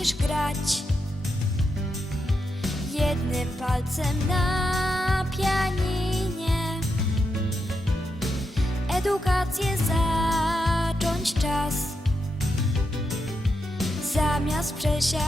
umiesz grać jednym palcem na pianinie. Edukację zacząć czas, zamiast przesiadywać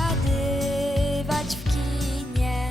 w kinie.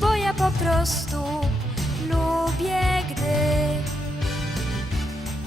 Bo ja po prostu lubię, gdy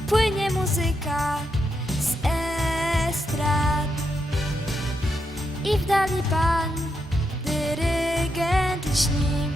płynie muzyka i w dali pan dyrygent lśni,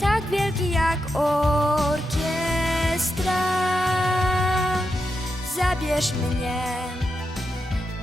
tak wielki jak orkiestra. Zabierz mnie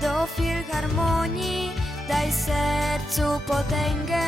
do filharmonii, daj sercu potęgę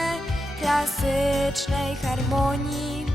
klasycznej harmonii.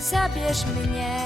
Zabierz mnie,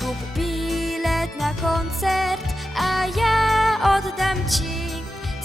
kup bilet na koncert, a ja oddam ci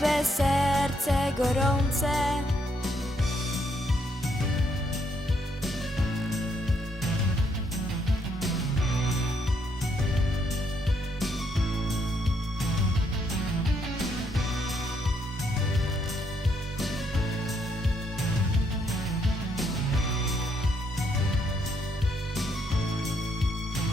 swe serce gorące.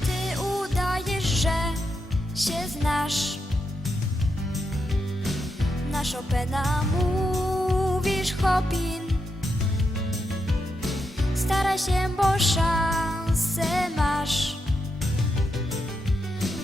Ty udajesz, że się znasz. Na Chopina mówisz Chopin. Staraj się, bo szansę masz.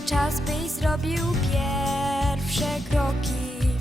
Czas byś zrobił pierwsze kroki.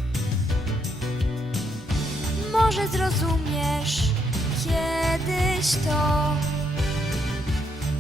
Może zrozumiesz kiedyś to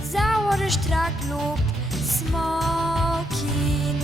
założysz trak lub smoking.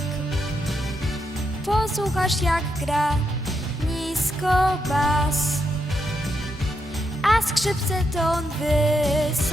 Posłuchasz jak gra nisko bas, a skrzypce ton wysoki.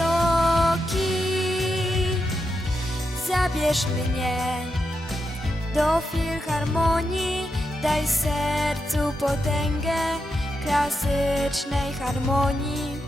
Zabierz mnie do filharmonii, daj sercu potęgę klasycznej harmonii.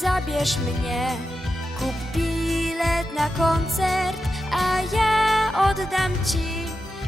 Zabierz mnie, kup bilet na koncert, a ja oddam ci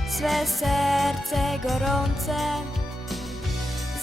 swe serce gorące.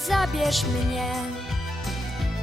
Zabierz mnie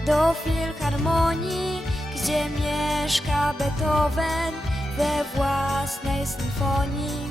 do filharmonii, gdzie mieszka Beethoven we własnej symfonii.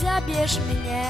Zabierz mnie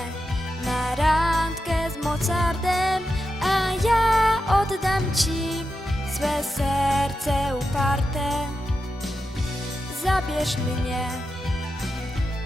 na randkę z Mozartem, a ja oddam ci swe serce uparte. Zabierz mnie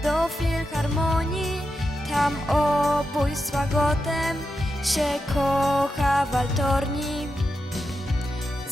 do filharmonii, tam obój z fagotem się kocha w altorni.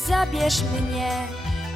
Zabierz mnie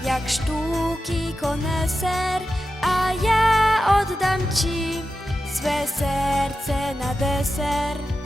jak sztuki koneser, a ja oddam ci swe serce na deser.